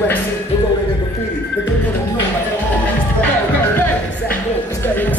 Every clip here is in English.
I the road in graffiti. The people don't know, I got these Exact word, it's better than.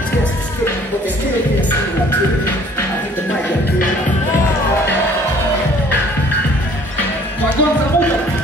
It's just a skip, but they still can't see I. I hit the mic up here. Gorąca muza! A,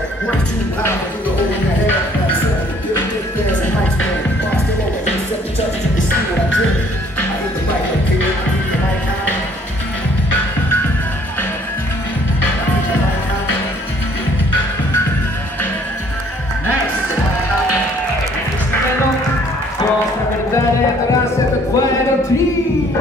Далее это раз, это два, это три.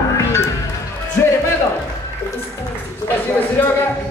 Джерри Медл. Спасибо, Серега.